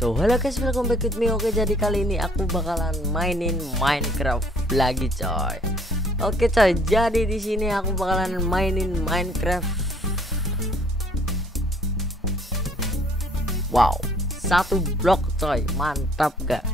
So halo guys welcome back with me. Oke jadi kali ini aku bakalan mainin Minecraft lagi coy. Oke coy jadi di sini aku bakalan mainin Minecraft. Wow satu blok coy. Mantap gak?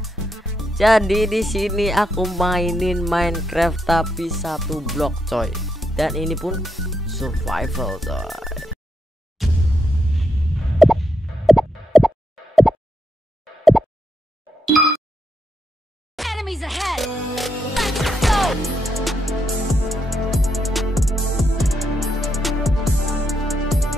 Jadi di sini aku mainin Minecraft tapi satu blok coy. Dan ini pun survival coy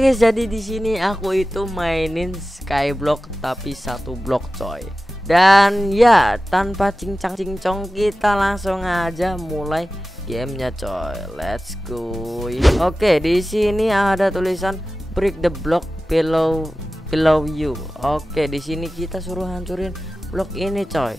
Guys, jadi di sini aku itu mainin skyblock tapi satu blok coy. Dan ya, tanpa cincang-cincong kita langsung aja mulai gamenya coy. Let's go. Oke, di sini ada tulisan break the block below below you. Oke, di sini kita suruh hancurin blok ini coy.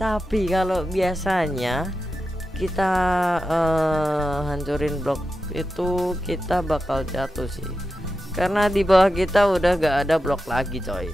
Tapi kalau biasanya kita eh, hancurin blok itu kita bakal jatuh sih karena di bawah kita udah gak ada blok lagi coy.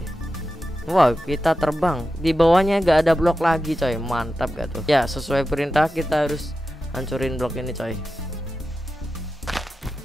Wow kita terbang. Di bawahnya gak ada blok lagi coy. Mantap gak tuh? Ya sesuai perintah kita harus hancurin blok ini coy.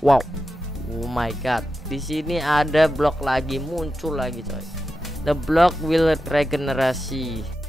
Wow. Oh my god. Di sini ada blok lagi muncul lagi coy. The block will regenerasi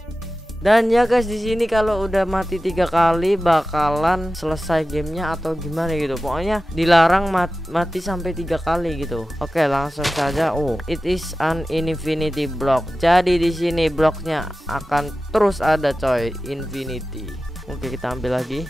dan ya guys di sini kalau udah mati tiga kali bakalan selesai gamenya atau gimana gitu. Pokoknya dilarang mat mati sampai tiga kali gitu. Oke langsung saja. Oh it is an infinity block. Jadi di sini bloknya akan terus ada coy infinity. Oke kita ambil lagi.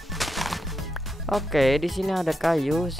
Oke di sini ada kayu.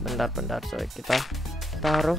Bentar-bentar coy kita taruh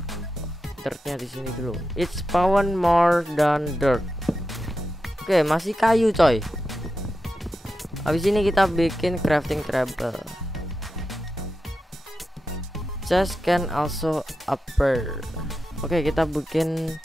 dirtnya di sini dulu. It's spawn more than dirt. Oke, masih kayu, coy. Habis ini kita bikin crafting table. Just can also upper. Oke, kita bikin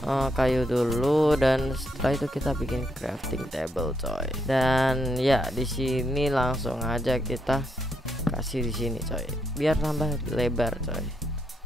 uh, kayu dulu dan setelah itu kita bikin crafting table, coy. Dan ya, di sini langsung aja kita kasih di sini, coy. Biar tambah lebar, coy.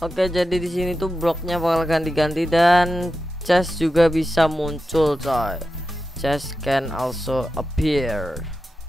Oke, jadi di sini tuh bloknya bakal ganti-ganti dan chest juga bisa muncul coy chest can also appear.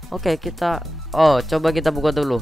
Oke kita oh coba kita buka dulu.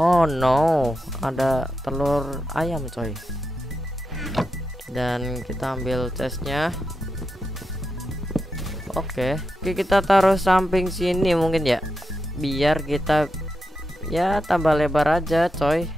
Oh no. Ada telur ayam coy. Dan kita ambil chestnya. Oke oke kita taruh samping sini mungkin ya. Biar kita ya tambah lebar aja coy.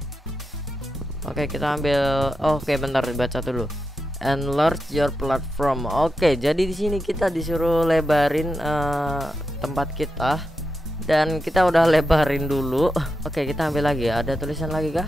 Oke kita ambil oh, Oke bentar baca dulu enlarge your platform. Oke jadi di sini kita disuruh lebarin uh, tempat kita. Dan kita udah lebarin dulu. Oke kita ambil lagi. Ada tulisan lagi kah?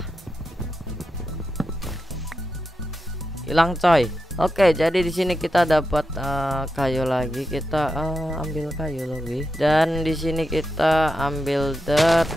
Hilang coy. Oke jadi di sini kita dapat uh, kayu lagi. Kita uh, ambil kayu lagi. Dan di sini kita ambil dirt.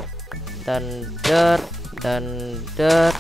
Dan dirt. Dan dirt.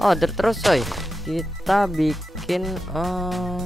Oh dirt terus coy. Kita bikin uh,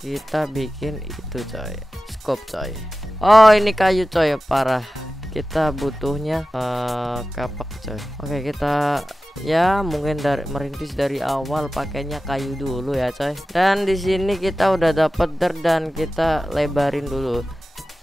kita bikin itu coy. Scope coy. Oh ini kayu coy parah. Kita butuhnya uh, kapak coy. Oke kita ya mungkin dari merintis dari awal pakainya kayu dulu ya coy. Dan di sini kita udah dapat dirt dan kita lebarin dulu.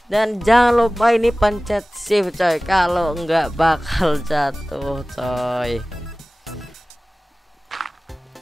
Dan jangan lupa ini pencet shift coy kalau enggak bakal jatuh coy.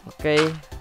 Oke. Okay.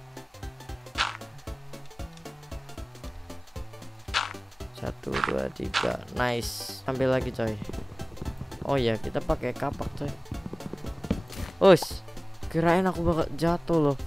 Dua tiga, nice. Ambil lagi coy. Oh ya kita pakai kapak coy. Us, kirain aku bakal jatuh loh.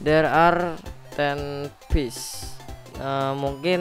There are 10 piece. Uh, mungkin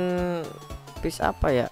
piece apa ya?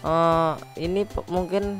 Uh, ini mungkin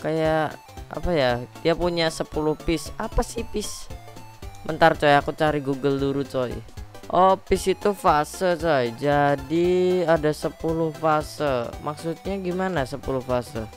kayak apa ya? Dia punya 10 piece. Apa sih piece? Bentar coy aku cari Google dulu coy Oh piece itu fase coy. Jadi ada 10 fase. Maksudnya gimana 10 fase?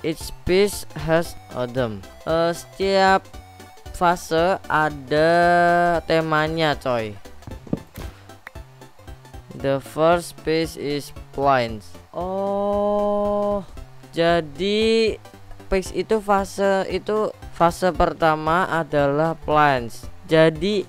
Each piece has Adam uh, Setiap fase ada temanya coy. The first piece is plants. Oh, jadi phase itu fase itu fase pertama adalah plants. Jadi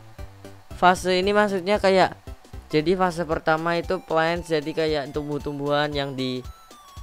fase ini maksudnya kayak jadi fase pertama itu plants jadi kayak tumbuh-tumbuhan yang di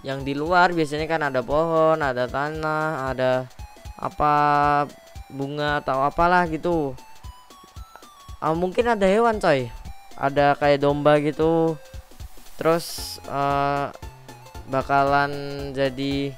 yang di luar biasanya kan ada pohon, ada tanah, ada apa bunga atau apalah gitu. Ah, mungkin ada hewan coy. Ada kayak domba gitu. Terus eh, bakalan jadi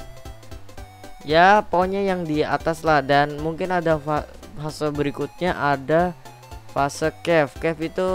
ya pokoknya yang di atas lah dan mungkin ada fase berikutnya ada fase cave. Cave itu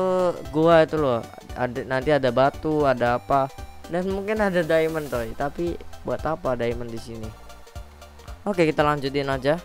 gua itu loh ada nanti ada batu ada apa dan mungkin ada diamond toy tapi buat apa diamond di sini? Oke kita lanjutin aja.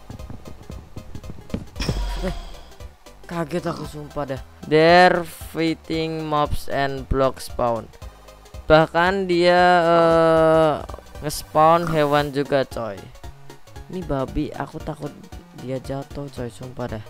Eh, kaget aku sumpah dah. There fighting mobs and block spawn. Bahkan dia eh, nge-spawn hewan juga coy. Ini babi aku takut dia jatuh coy sumpah dah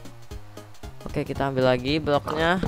Oke kita ambil lagi bloknya.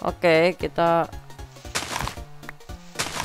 Oke kita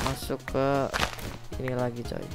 Masuk ke Ini lagi coy.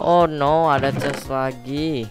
Oh no ada chest lagi.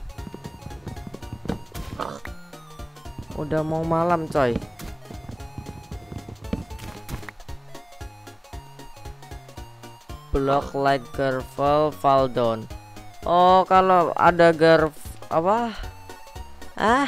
Udah mau malam coy. Block light gravel fall down Oh kalau ada garf apa Ah.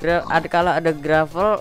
Gra ada kalau ada gravel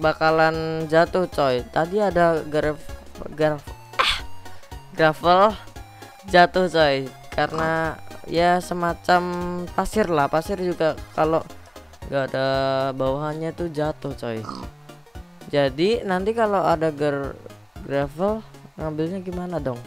bakalan jatuh coy. Tadi ada graf graf ah, gravel jatuh coy. Karena ya semacam pasir lah. Pasir juga kalau nggak ada bawahannya tuh jatuh coy. Jadi nanti kalau ada ger gravel ngambilnya gimana dong?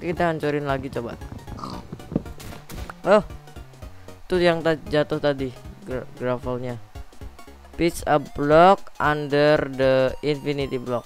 Kita hancurin lagi coba. Oh tuh yang ta- jatuh tadi gra- gravelnya. Pitch a block under the infinity block.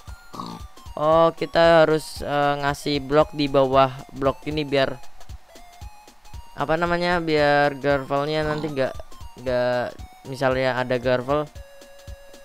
Oh kita harus eh, ngasih blok di bawah blok ini biar apa namanya biar gravelnya nanti nggak nggak misalnya ada gravel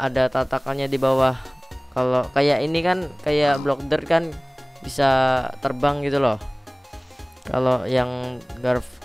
ada tatakannya di bawah. Kalau kayak ini kan kayak blok dirt kan bisa terbang gitu loh kalau yang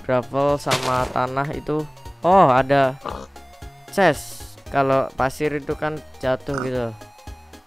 gravel sama tanah itu oh ada chest. Kalau pasir itu kan jatuh gitu.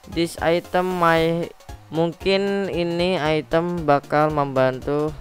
This item my mungkin ini item bakal membantu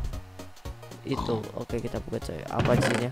itu. Oke kita buka coy. Apa isinya?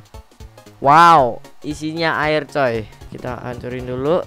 Wow isinya air coy. Kita hancurin dulu.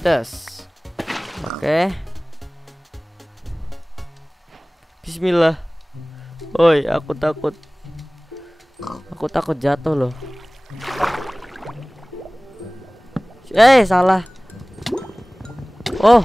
Tes. Oke. Bismillah Oi aku takut. Aku takut jatuh loh. Eh salah. Oh.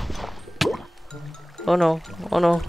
Oh no Oh no.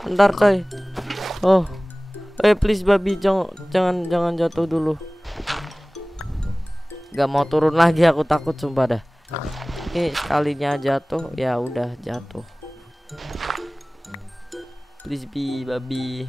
Bentar coy Oh. Eh please babi jangan jangan jangan jatuh dulu. Gak mau turun lagi aku takut sumpah dah. Ini sekalinya jatuh ya udah jatuh. Please be babi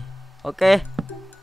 Oke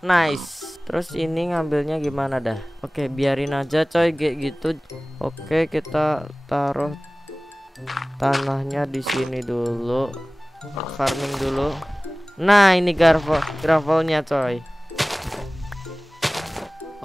Nice. Terus ini ngambilnya gimana dah? Oke biarin aja coy kayak gitu. Oke kita taruh tanahnya di sini dulu. Farming dulu. Nah ini gravel gravelnya coy.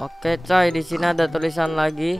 Oke coy di sini ada tulisan lagi.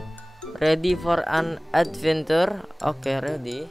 Ready for an adventure. Oke ready.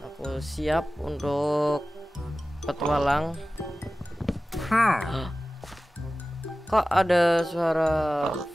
Aku siap untuk petualang Kok ada suara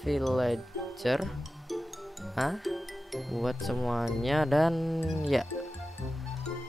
villager? Hah? Buat semuanya dan ya.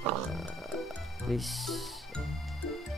Eh, please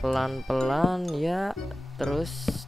pelan-pelan ya. Terus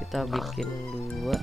kita bikin dua.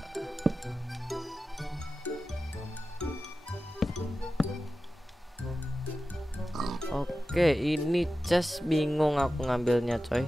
Oke, ini chest bingung aku ngambilnya, coy.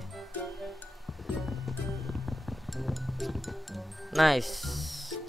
Nice.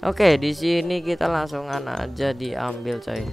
Oke, di sini kita langsungan aja diambil, coy.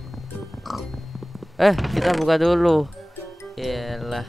Eh, kita buka dulu. Yalah.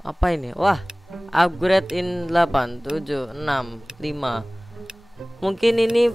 Apa ini? Wah, upgrade in 8 7 6 5. Mungkin ini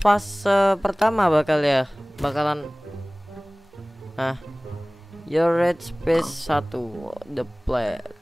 fase pertama bakal ya. Bakalan Nah, your red space 1 the plants.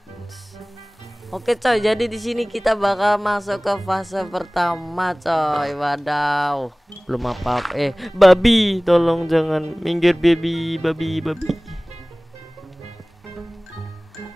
Oke coy, jadi di sini kita bakal masuk ke fase pertama coy. Wadaw. Belum apa-apa. Eh, babi, tolong jangan minggir baby, babi, babi.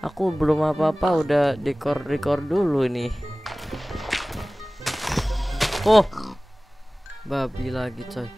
Aku belum apa-apa udah dekor dekor dulu nih. Oh. Babi lagi coy.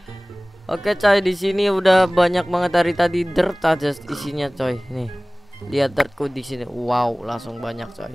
Oke coy, di sini udah banyak banget dari tadi dirt aja isinya coy. Nih. Lihat dirtku di sini. Wow, langsung banyak coy.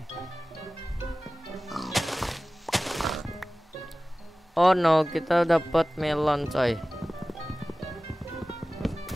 Oh no, kita dapat melon coy.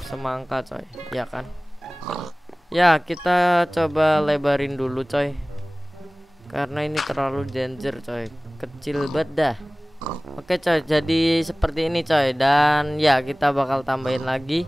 Semangka coy, ya kan? Ya, kita coba lebarin dulu coy. Karena ini terlalu danger coy. Kecil banget. Oke coy, jadi seperti ini coy dan ya kita bakal tambahin lagi.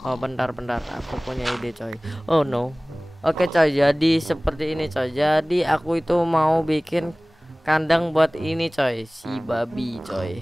Oh, bentar-bentar, aku punya ide coy. Oh no. Oke coy, jadi seperti ini coy. Jadi aku itu mau bikin kandang buat ini coy, si babi coy.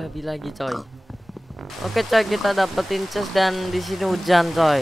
Babi lagi coy. Oke coy, kita dapetin chest dan di sini hujan coy.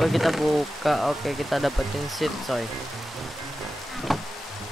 Oke kita buka. Oke kita dapetin seed coy.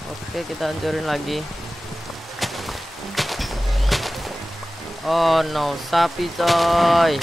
Oke kita hancurin lagi. Oh no, sapi coy.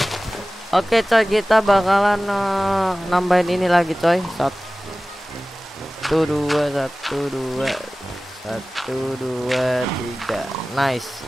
Oke coy, kita bakalan uh, nambahin ini lagi coy. Satu dua satu dua satu dua tiga, nice.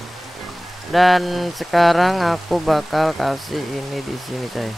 Dan sekarang aku bakal kasih ini di sini coy.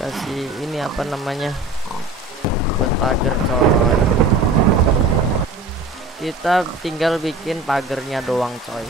Kasih ini apa namanya? Buat coy. Kita tinggal bikin pagernya doang coy.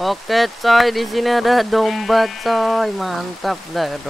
Oke coy, di sini ada domba coy, mantap dah.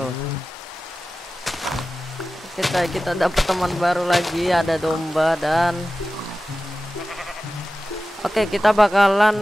Oke coy, kita dapat teman baru lagi, ada domba dan Oke, kita bakalan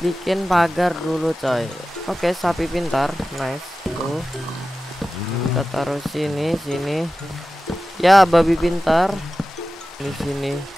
bikin pagar dulu coy. Oke, sapi pintar, nice. Tuh. Kita taruh sini, sini. Ya, babi pintar. Di sini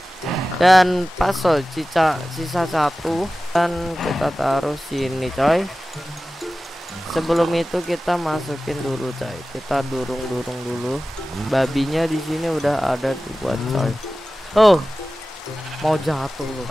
dan pasol sisa sisa satu. Dan kita taruh sini coy. Sebelum itu kita masukin dulu coy. Kita durung-durung dulu. Babinya di sini udah ada dua coy. Oh mau jatuh loh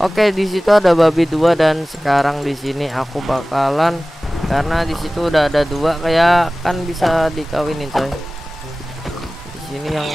oke di situ ada babi dua dan sekarang di sini aku bakalan karena di situ udah ada dua kayak kan bisa dikawinin coy. Di sini yang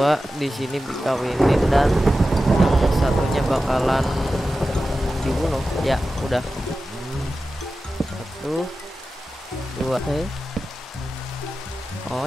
dua di sini dikawinin dan yang satunya bakalan dibunuh. Ya udah. Satu dua eh oh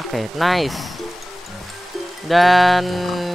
oke nice. Dan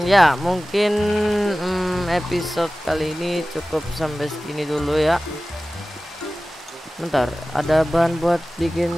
ya mungkin hmm, episode kali ini cukup sampai segini dulu ya. Bentar ada bahan buat bikin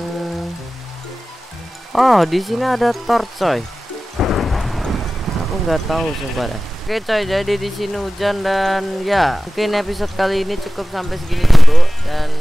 Oh, di sini ada torch, coy. Aku nggak tahu sumpah. Oke, coy. Jadi di sini hujan dan ya, mungkin episode kali ini cukup sampai segini dulu dan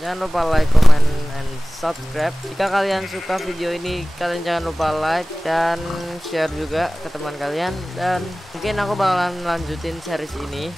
jangan lupa like, comment, and subscribe. Jika kalian suka video ini, kalian jangan lupa like dan share juga ke teman kalian dan mungkin aku bakalan lanjutin series ini.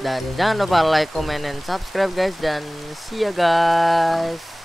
Dan jangan lupa like, comment, and subscribe guys dan see ya guys.